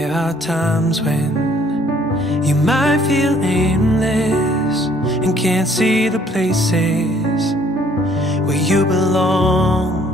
are times when you might feel aimless and can't see the places where you belong,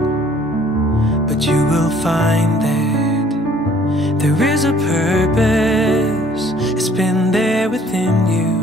but you will find that there is a purpose. It's been there within you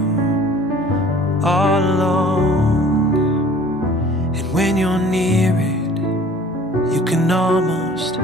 all along, and when you're near it, you can almost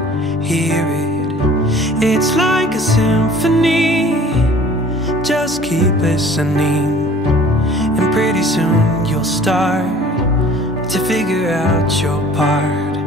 hear it. It's like a symphony. Just keep listening, and pretty soon you'll start to figure out your part.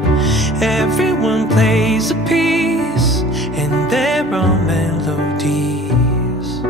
Everyone plays a piece, and there are melodies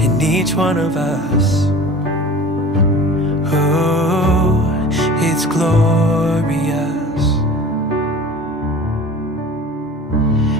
in each one of us. Oh, it's glorious.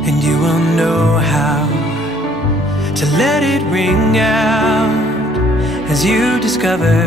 And you will know how to let it ring out as you discover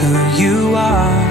who you are.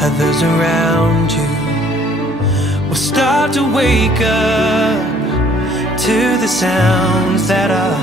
Others around you will start to wake up to the sounds that are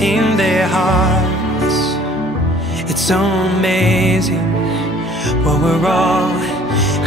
in their hearts. It's so amazing what we're all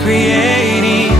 creating.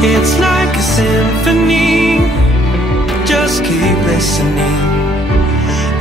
It's like a symphony. Just keep listening,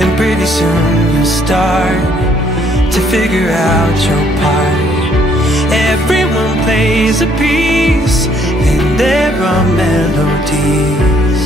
and pretty soon you'll start to figure out your part. Everyone plays a piece, and there are melodies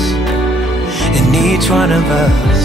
in each one of us.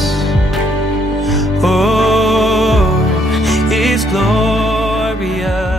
Oh, it's glorious.